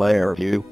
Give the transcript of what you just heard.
player view.